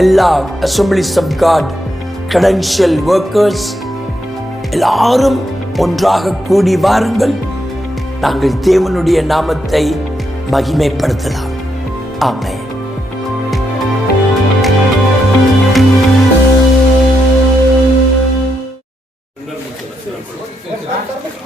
எல்லா Assemblies of God credential workers எல்லாரும் ஒன்றாக கூடி வாருங்கள். நாங்கள் தேவனுடைய நாமத்தை மகிமைப்படுத்தலாம். ஆமே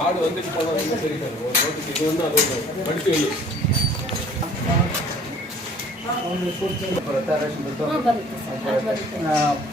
ஆடு வந்து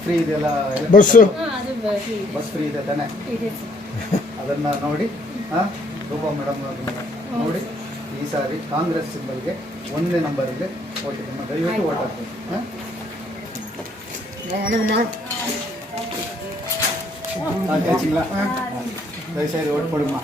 ಫ್ರೀ ಇದೆಲ್ಲ ಬಸ್ ಫ್ರೀ ಇದೆ ತಾನೆ ಅದನ್ನು ನೋಡಿ ಹಾಂ ರೂಪಾ ಮೇಡಮ್ ನೋಡಿ ಈ ಸಾರಿ ಕಾಂಗ್ರೆಸ್ ಸಿಂಬಲ್ಗೆ ಒಂದೇ ನಂಬರಿಗೆ ಓಟ್ ನಮ್ಮ ದಯವಿಟ್ಟು ಓಟ್ ಹಾಕ್ತೀವಿ ಹಾಂ ಕೇಳ್ಸಿಲ್ಲ ದಯಸಾರಿ ಓಟ್ ಕೊಡಮ್ಮ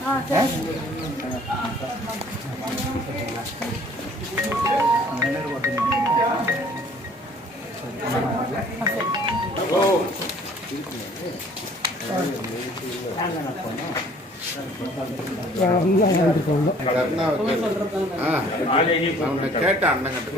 கேட்ட அண்ணன் கட்டு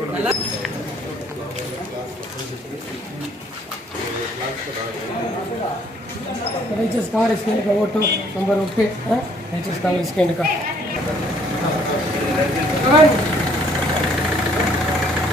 ரைச்சஸ் கார் ஸ்கேன் का वोट नंबर पे ரைச்சஸ் கார் स्कैंड का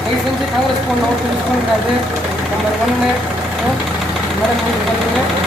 ऐसे कांग्रेस को नोट नंबर वन में नरेंद्र मोदी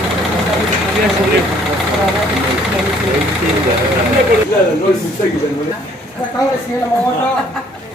காங்கிரஸ்க்கு நம்ம ஓட்டோம்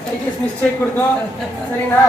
ஐடிஎஸ் மிஸ்டேக் கொடுத்தோம் சரிங்களா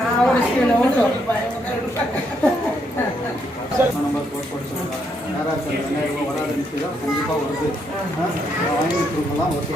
காங்கிரஸ்க்கு நம்ம ஓட்டோம் கண்டிப்பாக வருது வாங்கி கொடுக்கலாம் வருது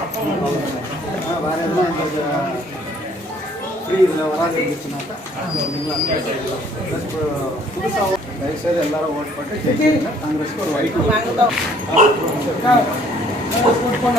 எதுவும் ఫ్రీ వివరాలు కాంగ్రెస్ వైట్ వన్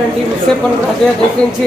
అండి మిస్సేపు అదే దయచేసి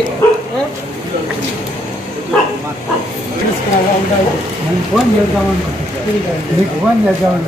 ఫోన్ చేద్దామని ఫోన్ చేద్దామని